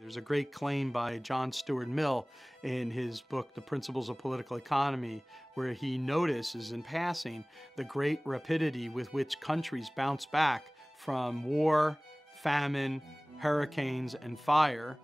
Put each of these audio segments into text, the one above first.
There's a great claim by John Stuart Mill in his book, The Principles of Political Economy, where he notices in passing the great rapidity with which countries bounce back from war, famine, hurricanes, and fire,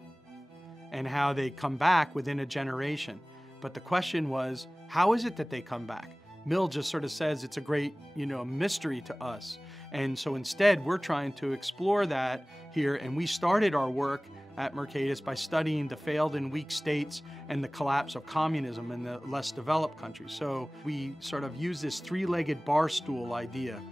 and how they come back within a generation. But the question was, how is it that they come back? Mill just sort of says it's a great, you know, mystery to us. And so instead, we're trying to explore that here, and we started our work at Mercatus by studying the failed and weak states and the collapse of communism in the less developed countries. So we sort of use this three-legged bar stool idea.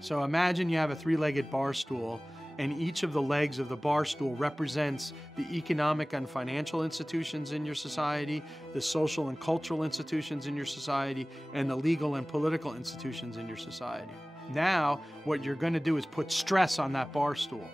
So imagine you have a three-legged bar stool and each of the legs of the bar stool represents the economic and financial institutions in your society, the social and cultural institutions in your society, and the legal and political institutions in your society. Now, what you're going to do is put stress on that bar stool.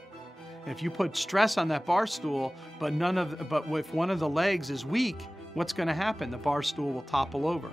If you put stress on that bar stool, but none of, but if one of the legs is weak, what's going to happen? The bar stool will topple over.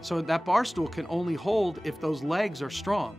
So that bar stool can only hold if those legs are strong.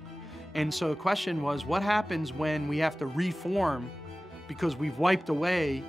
And so the question was, what happens when we have to reform because we've wiped away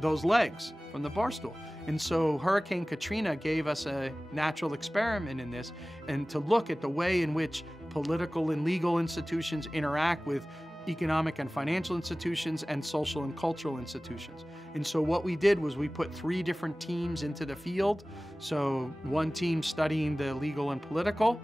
those legs from the bar stool? And so Hurricane Katrina gave us a natural experiment in this and to look at the way in which political and legal institutions interact with economic and financial institutions and social and cultural institutions. And so what we did was we put three different teams into the field. So one team studying the legal and political,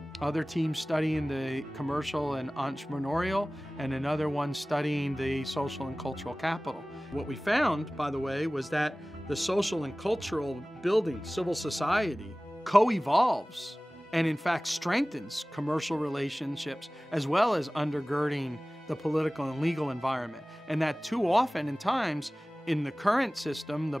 other teams studying the commercial and entrepreneurial, and another one studying the social and cultural capital. What we found, by the way, was that the social and cultural building, civil society, co-evolves and in fact strengthens commercial relationships as well as undergirding the political and legal environment. And that too often in times in the current system, the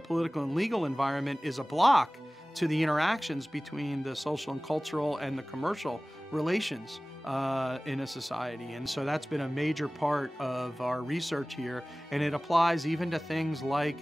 political and legal environment is a block to the interactions between the social and cultural and the commercial relations uh, in a society. And so that's been a major part of our research here. And it applies even to things like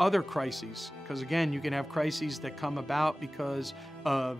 other crises. Because again, you can have crises that come about because of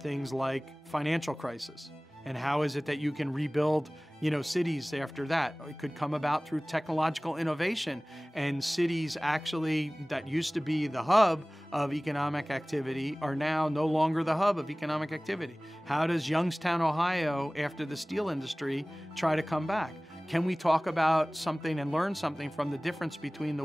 things like financial crisis and how is it that you can rebuild you know cities after that? It could come about through technological innovation and cities actually that used to be the hub of economic activity are now no longer the hub of economic activity. How does youngstown ohio after the steel industry try to come back? Can we talk about something and learn something from the difference between the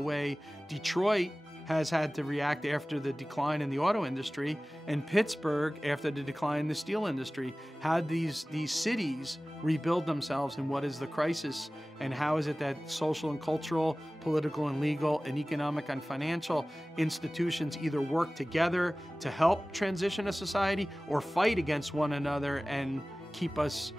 way detroit has had to react after the decline in the auto industry, and Pittsburgh after the decline in the steel industry. How these these cities rebuild themselves in what is the crisis, and how is it that social and cultural, political and legal, and economic and financial institutions either work together to help transition a society or fight against one another and keep us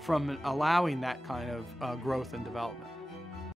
from allowing that kind of uh, growth and development.